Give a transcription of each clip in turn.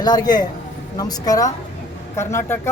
ಎಲ್ಲರಿಗೆ ನಮಸ್ಕಾರ. ಕರ್ನಾಟಕ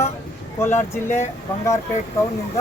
ಕೋಲಾರ ಜಿಲ್ಲೆ ಬಂಗಾರಪೇಟ್ ಟೌನ್ನಿಂದ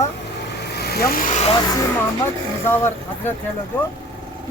ಎಂ ವಾಸಿ ಮೊಹಮ್ಮದ್ ಮುಜಾವರ್ ಹಜರತ್ ಹೇಳೋದು.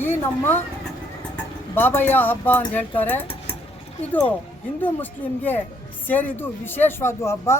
ಈ ನಮ್ಮ ಬಾಬಯ್ಯ ಹಬ್ಬ ಅಂತ ಹೇಳ್ತಾರೆ. ಇದು ಹಿಂದೂ ಮುಸ್ಲಿಮ್ಗೆ ಸೇರಿದ್ದು ವಿಶೇಷವಾದ ಹಬ್ಬ.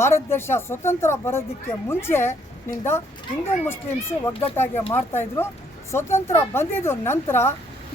ಭಾರತ ದೇಶ ಸ್ವತಂತ್ರ ಬರೋದಕ್ಕೆ ಮುಂಚೆನಿಂದ ಹಿಂದೂ ಮುಸ್ಲಿಮ್ಸು ಒಗ್ಗಟ್ಟಾಗಿ ಮಾಡ್ತಾಯಿದ್ರು ಸ್ವತಂತ್ರ ಬಂದಿದ್ದು ನಂತರ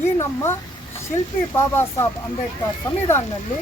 ಈ ನಮ್ಮ ಶಿಲ್ಪಿ ಬಾಬಾ ಸಾಹೇಬ್ ಅಂಬೇಡ್ಕರ್ ಸಂವಿಧಾನದಲ್ಲಿ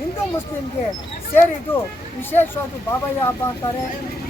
ಹಿಂದೂ ಮುಸ್ಲಿಮ್ಗೆ ಸೇರಿದ್ದು ವಿಶೇಷವಾದ ಬಾಬಯ್ಯ ಹಬ್ಬ ಅಂತಾರೆ,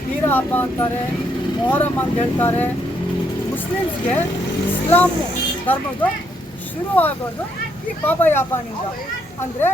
ಪೀರ ಹಬ್ಬ ಅಂತಾರೆ, ಮೊಹರಂ ಅಂತ ಹೇಳ್ತಾರೆ. ಮುಸ್ಲಿಮ್ಸ್ಗೆ ಇಸ್ಲಾಂ ಧರ್ಮದ ಶುರು ಆಗೋದು ಈ ಬಾಬಯ್ಯ ಹಬ್ಬನಿಂದ. ಅಂದರೆ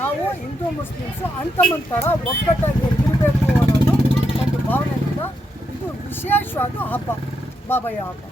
ನಾವು ಹಿಂದೂ ಮುಸ್ಲಿಮ್ಸು ಅಂತಮಂತರ ಒಗ್ಗಟ್ಟಾಗಿ ಇರಬೇಕು ಅನ್ನೋದು ಒಂದು ಭಾವನೆಯಿಂದ ಇದು ವಿಶೇಷವಾದ ಹಬ್ಬ ಬಾಬಯ್ಯ ಹಬ್ಬ.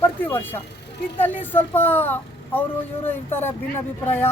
ಪ್ರತಿ ವರ್ಷ. ಇದರಲ್ಲಿ ಸ್ವಲ್ಪ ಅವರು ಇವರು ಇರ್ತಾರೆ, ಭಿನ್ನಾಭಿಪ್ರಾಯ.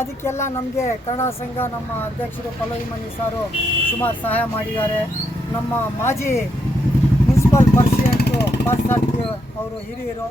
ಅದಕ್ಕೆಲ್ಲ ನಮಗೆ ಕನ್ನಡ ಸಂಘ ನಮ್ಮ ಅಧ್ಯಕ್ಷರು ಪಲ್ಲವಿ ಮನಿ ಸಾರು ಸುಮಾರು ಸಹಾಯ ಮಾಡಿದ್ದಾರೆ. ನಮ್ಮ ಮಾಜಿ ಮುನ್ಸಿಪಲ್ ಪ್ರೆಸಿಡೆಂಟು ಪಾರ್ಸಾಲ್ಟಿ ಅವರು ಹಿರಿಯರು,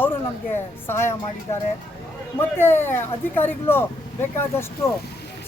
ಅವರು ನಮಗೆ ಸಹಾಯ ಮಾಡಿದ್ದಾರೆ. ಮತ್ತು ಅಧಿಕಾರಿಗಳು ಬೇಕಾದಷ್ಟು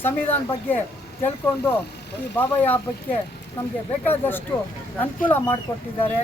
ಸಂವಿಧಾನ ಬಗ್ಗೆ ತಿಳ್ಕೊಂಡು ಈ ಬಾಬಯ್ಯ ಹಬ್ಬಕ್ಕೆ ನಮಗೆ ಬೇಕಾದಷ್ಟು ಅನುಕೂಲ ಮಾಡಿಕೊಟ್ಟಿದ್ದಾರೆ.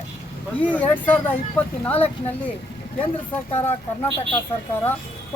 ಈ ಎರಡು ಸಾವಿರದ ಇಪ್ಪತ್ತ್ನಾಲ್ಕಿನಲ್ಲಿ ಕೇಂದ್ರ ಸರ್ಕಾರ, ಕರ್ನಾಟಕ ಸರ್ಕಾರ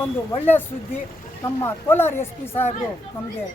ಒಂದು ಒಳ್ಳೆಯ ಸುದ್ದಿ. ನಮ್ಮ ಕೋಲಾರ ಎಸ್ ಪಿ ಸಾಹೇಬರು ನಮಗೆ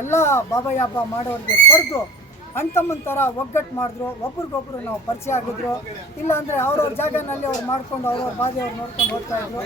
ಎಲ್ಲ ಬಾಬಯ್ಯ ಹಬ್ಬ ಮಾಡೋರಿಗೆ ಕರೆದು ಅಂತಮ್ಮನ ಥರ ಒಗ್ಗಟ್ಟು ಮಾಡಿದ್ರು, ಒಬ್ರಿಗೊಬ್ರು ನಾವು ಪರಿಚಯ ಆಗಿದ್ರು. ಇಲ್ಲಾಂದರೆ ಅವ್ರವ್ರ ಜಾಗನಲ್ಲಿ ಅವ್ರು ಮಾಡಿಕೊಂಡು ಅವ್ರವ್ರ ಬಾಧೆ ಅವ್ರು ನೋಡ್ಕೊಂಡು ಹೋಗ್ತಾ ಇದ್ರು.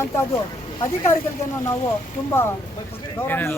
ಅಂಥದ್ದು ಅಧಿಕಾರಿಗಳಿಗೇನು ನಾವು ತುಂಬ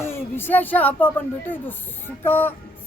ಈ ವಿಶೇಷ ಹಬ್ಬ ಬಂದ್ಬಿಟ್ಟು ಇದು ಸುಖ,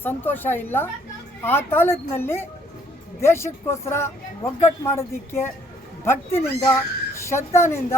ಸಂತೋಷ ಇಲ್ಲ. ಆ ಕಾಲದಲ್ಲಿ ದೇಶಕ್ಕೋಸ್ಕರ ಒಗ್ಗಟ್ಟು ಮಾಡೋದಕ್ಕೆ ಭಕ್ತಿನಿಂದ, ಶ್ರದ್ಧಾನಿಂದ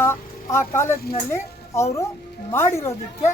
ಆ ಕಾಲದಲ್ಲಿ ಅವರು ಮಾಡಿರೋದಕ್ಕೆ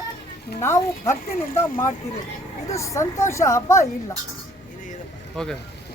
ನಾವು ಭಕ್ತಿನಿಂದ ಮಾಡ್ತೀವಿ. ಇದು ಸಂತೋಷ ಹಬ್ಬ ಇಲ್ಲ. ಓಕೆ.